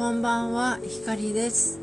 こんばんは、ひかりです、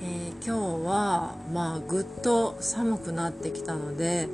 えー、今日はまあぐっと寒くなってきたので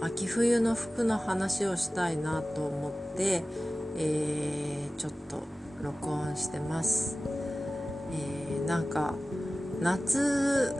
秋冬の服の話をしたいなと思って、えー、ちょっと録音してます、えー、なんか夏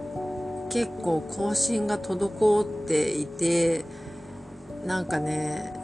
結構更新が滞っていてなんかね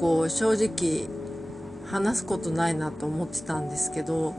こう正直話すことないなと思ってたんですけど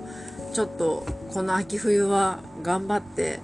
ちょっとこの秋冬は頑張って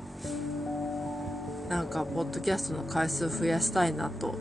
なんかポッドキャストの回数増やしたいなと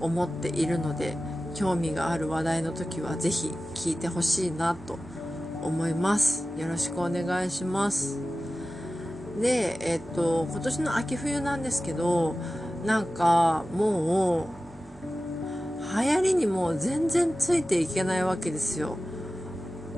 思っているので興味がある話題の時は是非聞いてほしいなと思います。よろしくお願いします。でえっと今年の秋冬なんですけどなんかもう流行りにも全然ついていけないわけですよ。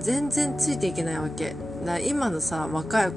全然ついていけないわけ。だ今のさ若い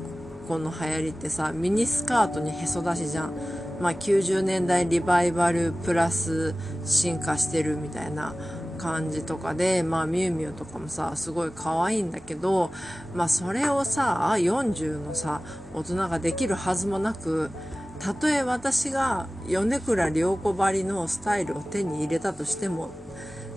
子の流行りってさミニスカートにへそ出しじゃん。まあ90年代リバイバルプラス進化してるみたいな感じとかでまあミュウミュウとかもさすごい可愛いんだけどまあそれをさ40のさ大人ができるはずもなくたとえ私が米倉涼子ばりのスタイルを手に入れたとしても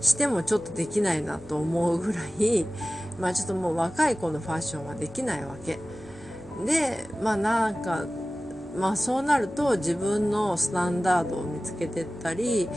してもちょっとできないなと思うぐらいまあちょっともう若い子のファッションはできないわけでまあなんかまあそうなると自分のスタンダードを見つけてったり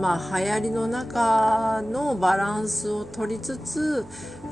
まあ流行りの中のバランスを取りつつ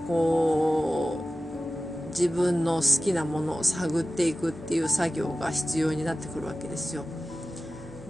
こう自分の好きなものを探っていくっていう作業が必要になってくるわけですよ。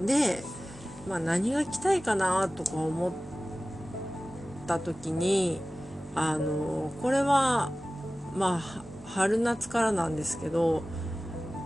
で、まあ、何が着たいかなとか思った時にあのこれはまあ春夏からなんですけど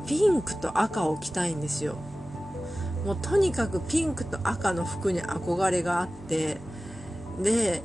ピンクと赤を着たいんですよ。もうとにかくピンクと赤の服に憧れがあってで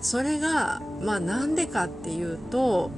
それがまあなんでかっていうと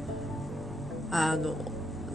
あの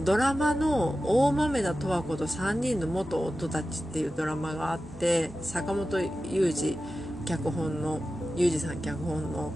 ドラマの大豆田十和子と3人の元夫たちっていうドラマがあって坂本雄二脚本の裕二さん脚本の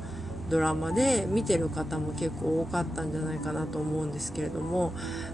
ドラマで見てる方も結構多かったんじゃないかなと思うんですけれども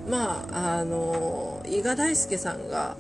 まああの伊賀大輔さんが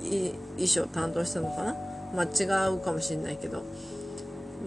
衣装担当したのかな？まあ違うかもしれないけど。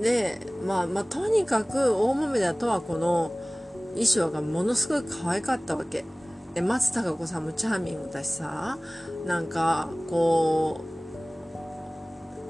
でまあまあとにかく大豆田十和子の衣装がものすごい可愛かったわけ。で松たか子さんもチャーミングだしさなんかこう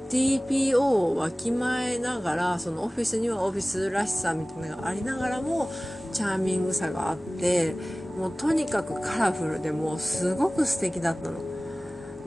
TPO をわきまえながらそのオフィスにはオフィスらしさみたいなのがありながらもチャーミングさがあってもうとにかくカラフルでもうすごく素敵だったの。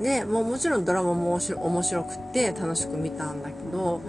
でもうもちろんドラマも面白くて楽しく見たんだけど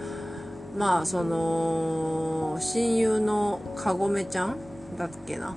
まあその親友のかごめちゃんだっけな？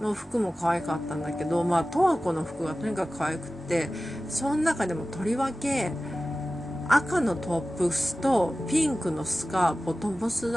の服も可愛かったんだけどまあ十和子の服がとにかく可愛くってその中でもとりわけ赤のトップスとピンクのスカーボトムス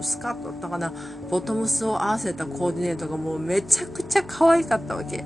スカートだったかな。ボトムスを合わせたコーディネートがもうめちゃくちゃ可愛かったわけ。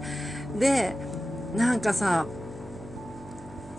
でなんかさ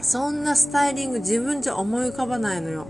そんなスタイリング自分じゃ思い浮かばないのよ。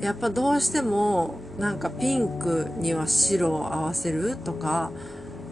やっぱどうしてもなんかピンクには白を合わせるとか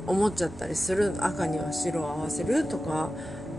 思っちゃったりする。赤には白を合わせるとか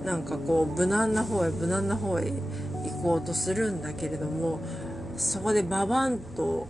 なんかこう無難な方へ無難な方へ行こうとするんだけれどもそこでババンと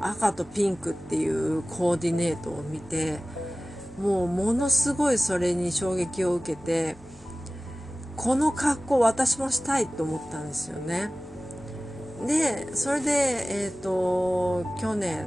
赤とピンクっていうコーディネートを見てもうものすごいそれに衝撃を受けてこの格好私もしたいと思ったんですよね。でそれでえっ、ー、と去年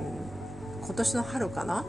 今年の春かな？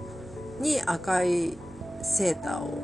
に赤いセーターを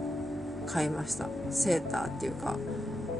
買いましたセーターっていうか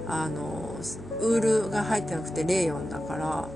あのウールが入ってなくてレーヨンだから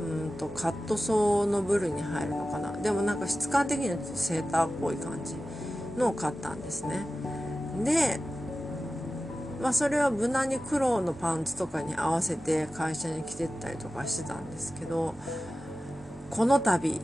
うんとカットソーの部類に入るのかな。でもなんか質感的にはセーターっぽい感じのを買ったんですね。でまあ、それは無難に黒のパンツとかに合わせて会社に着てったりとかしてたんですけどこの度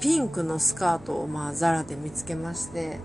ピンクのスカートをまあザラで見つけまして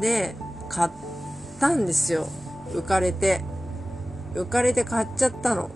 で買ったんですよ。浮かれて。浮かれて買っちゃったの。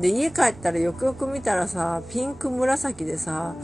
で家帰ったらよくよく見たらさピンク紫でさ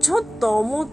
ちょっと思っ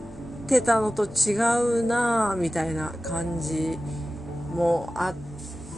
てたのと違うなみたいな感じもあ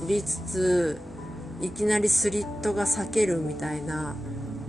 りつついきなりスリットが裂けるみたいな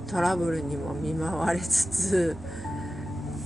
トラブルにも見舞われつつ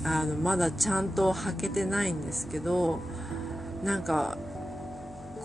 あのまだちゃんと履けてないんですけどなんか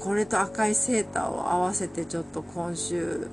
これと赤いセーターを合わせてちょっと今週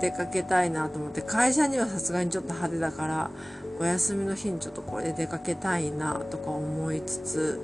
出かけたいなと思って会社にはさすがにちょっと派手だからお休みの日にちょっとこれで出かけたいなとか思いつつ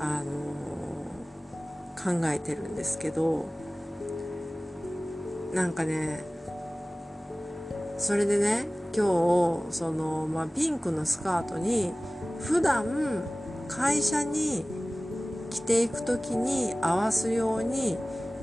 あの考えてるんですけどなんかねそれでね今日その、まあ、ピンクのスカートに普段会社に着ていく時に合わすように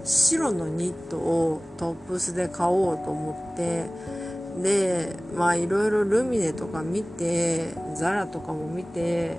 白のニットをトップスで買おうと思ってでまあいろいろルミネとか見てザラとかも見て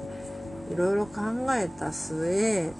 いろいろ考えた末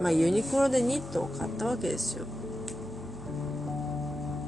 まあユニクロでニットを買ったわけですよ。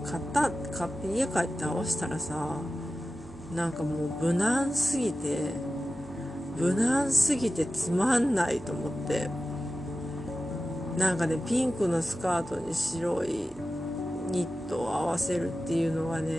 買った買って家帰って合わせたらさなんかもう無難すぎて無難すぎてつまんないと思って。なんかねピンクのスカートに白いニットを合わせるっていうのはね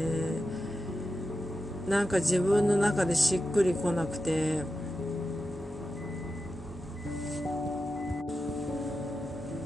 なんか自分の中でしっくりこなくて。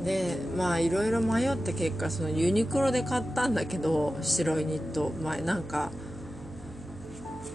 でまあいろいろ迷った結果そのユニクロで買ったんだけど白いニット。まあなんか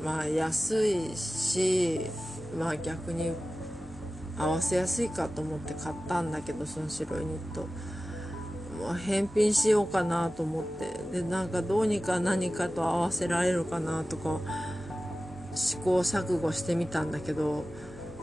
まあ安いしまあ逆に合わせやすいかと思って買ったんだけどその白いニット。もう返品しようかなと思って。でなんかどうにか何かと合わせられるかなとか試行錯誤してみたんだけど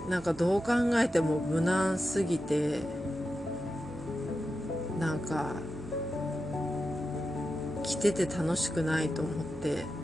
なんかどう考えても無難すぎてなんか着てて楽しくないと思って。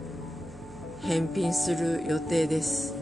返品する予定です。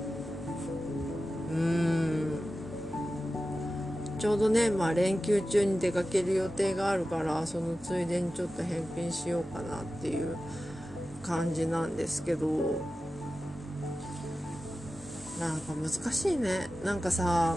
うん。ちょうどね、まあ、連休中に出かける予定があるからそのついでにちょっと返品しようかなっていう感じなんですけど。なんか難しいね。なんかさ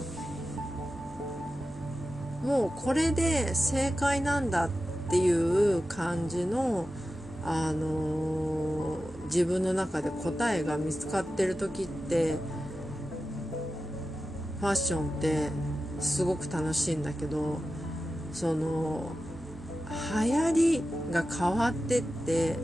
もうこれで正解なんだっていう感じの、あのー、自分の中で答えが見つかってる時ってファッションってすごく楽しいんだけどその流行りが変わってって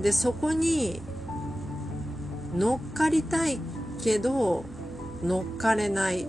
でそこに乗っかりたいけど乗っかれない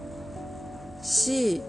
し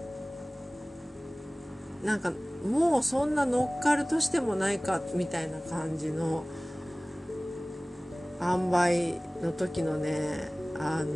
なんかもうそんな乗っかるとしてもないかみたいな感じの塩梅の時のねあの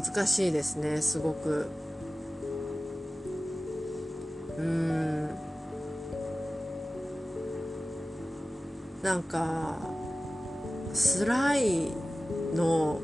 難しいですねすごく。うん。なんかスライの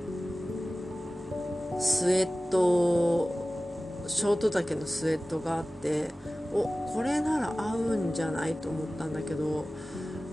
スウェットショート丈のスウェットがあっておこれなら合うんじゃないと思ったんだけど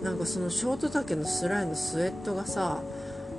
なんかそのショート丈のスライのスウェットがさ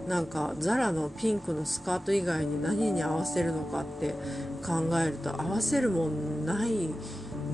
なんかザラのピンクのスカート以外に何に合わせるのかって考えると合わせるもんない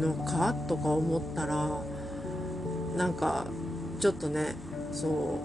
のかとか思ったらなんかちょっとねそ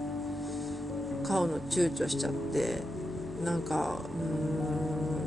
う買うの躊躇しちゃってなんか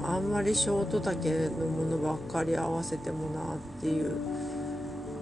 うんあんまりショート丈のものばっかり合わせてもなっていう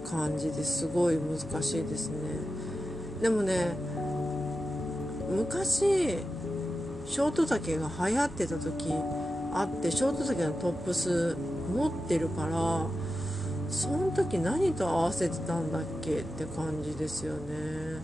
感じですごい難しいですね。でもね昔ショート丈が流行ってた時あってショート丈のトップス持ってるからその時何と合わせてたんだっけって感じですよね。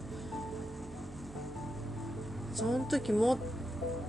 その時持っ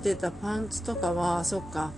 てたパンツとかはそっか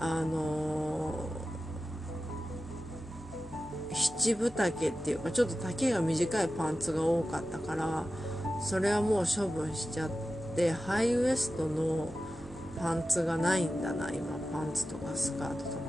あのー、七分丈っていうかちょっと丈が短いパンツが多かったからそれはもう処分しちゃってハイウエストのパンツがないんだな今パンツとかスカートとか。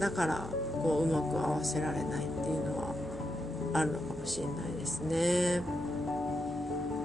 だからこううまく合わせられないっていうのはあるのかもしれないですね。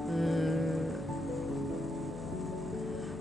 うん。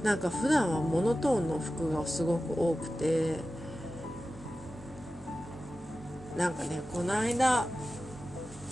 なんか普段はモノトーンの服がすごく多くてなんかねこの間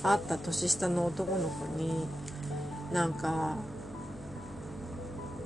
会った年下の男の子になんか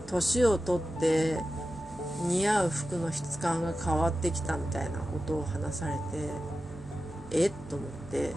年を取って似合う服の質感が変わってきたみたいなことを話されてえっ？と思って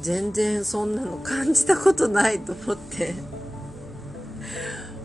全然そんなの感じたことないと思って。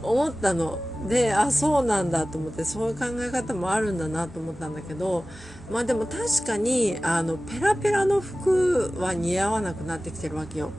思ったの。であそうなんだと思ってそういう考え方もあるんだなと思ったんだけどまあでも確かにあのペラペラの服は似合わなくなってきてるわけよ。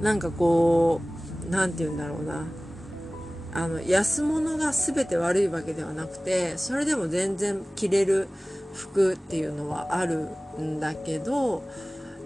なんかこう何て言うんだろうな。あの安物が全て悪いわけではなくてそれでも全然着れる服っていうのはあるんだけど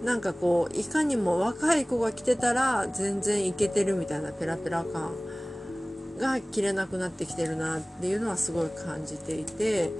なんかこういかにも若い子が着てたら全然いけてるみたいなペラペラ感が着れなくなってきてるなっていうのはすごい感じていて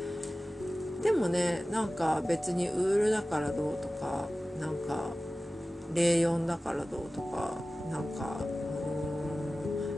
でもねなんか別にウールだからどうとかなんかレーヨンだからどうとかなんか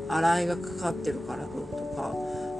洗いがかかってるからどうとか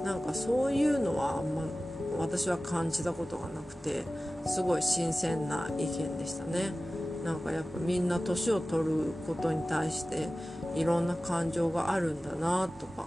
なんかそういうのはあんま私は感じたことがなくてすごい新鮮な意見でしたね。なんかやっぱみんな年を取ることに対していろんな感情があるんだなとか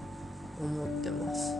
思ってます。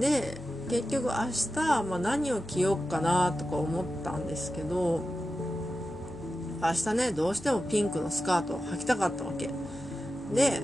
で結局明日、まあ、何を着ようかなとか思ったんですけど明日ねどうしてもピンクのスカートを履きたかったわけ。で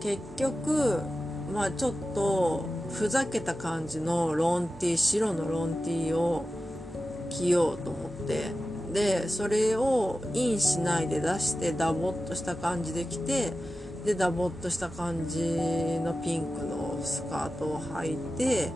結局まあちょっとふざけた感じのロンティー白のロンティーを着ようと思ってでそれをインしないで出してダボっとした感じで着てでダボっとした感じのピンクのスカートを履いて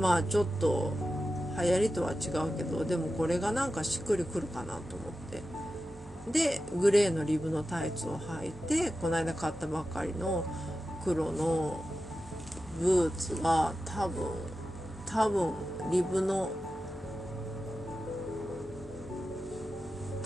まあちょっと流行りとは違うけどでもこれがなんかしっくりくるかなと思って。でグレーのリブのタイツを履いてこの間買ったばかりの黒のブーツが多分多分リブの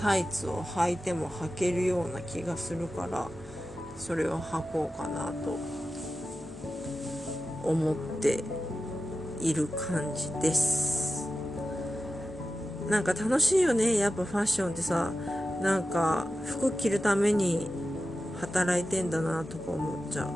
タイツを履いても履けるような気がするからそれを履こうかなと思っている感じです。なんか楽しいよね。やっぱファッションってさなんか服着るために働いてんだなとか思っちゃう。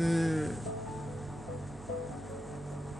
うん。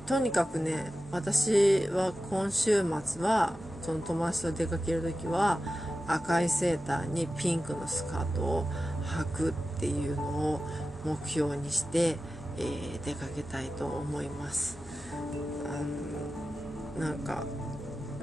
とにかくね私は今週末はその友達と出かける時は赤いセーターにピンクのスカートを履くっていうのを目標にして、えー、出かけたいと思います。あのなんか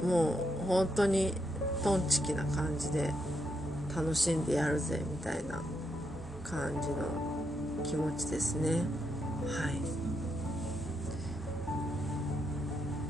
もう本当にトンチキな感じで楽しんでやるぜみたいな感じの気持ちですね。はい。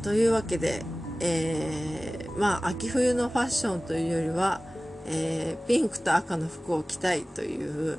というわけでえー、まあ秋冬のファッションというよりは、えー、ピンクと赤の服を着たいという、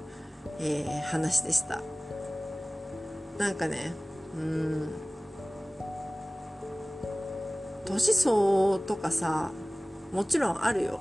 えー、話でした。なんかねうん年相応とかさもちろんあるよ。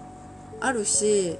あるし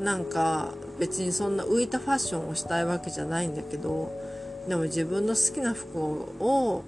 なんか別にそんな浮いたファッションをしたいわけじゃないんだけどでも自分の好きな服を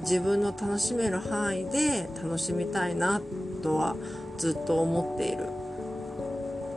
自分の楽しめる範囲で楽しみたいなとはずっと思っている。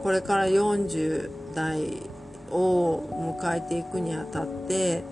これから40代を迎えていくにあたって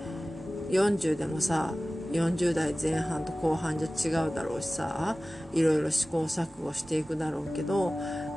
40でもさ40代前半と後半じゃ違うだろうしさいろいろ試行錯誤していくだろうけど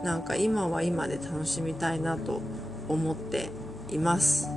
なんか今は今で楽しみたいなと思っています。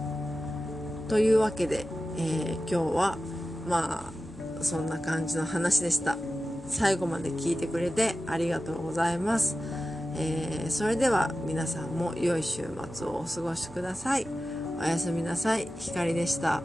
というわけで、えー、今日はまあそんな感じの話でした。最後まで聞いてくれてありがとうございます、えー、それでは皆さんも良い週末をお過ごしください。おやすみなさい。ひかりでした。